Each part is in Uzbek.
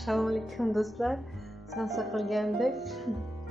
assalomu alaykum do'stlar. Sansa qilgandek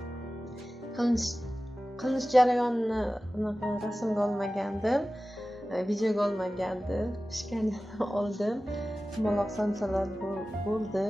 qilinish qilinish jarayonini unaqa rasmga olmagandim. E, videoga olmagandim. Pishganini oldim. Dumaloq sansalar bo'ldi.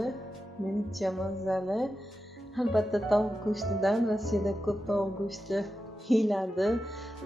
Menimcha mazali albatta tovuq go'shtidan rossiyada ko'p tovuq go'shti yeyiladi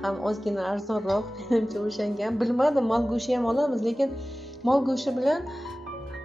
ham ozgina arzonroq menimcha o'shanga bilmadim mol go'shti ham olamiz lekin mol go'shti bilan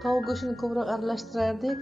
tovuq go'shtini ko'proq aralashtirardik.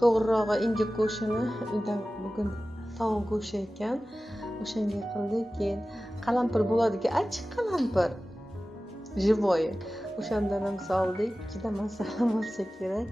To'g'rirog'i injik go'shtini uyda bugun tovuq go'shti ekan. O'shanga qildik keyin qalampir bo'ladiku achchiq qalampir. Живой. O'shandan ham soldik juda mazali bo'lsa kerak.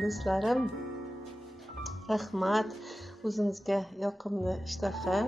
Do'stlarim rahmat. O'zimizga yoqimli ishtaha.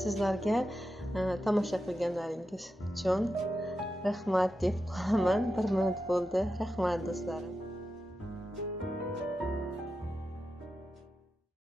Sizlarga tomosha qilganlaringiz uchun rahmat deb qolaman. Bir minut bo'ldi. Rahmat do'stlarim.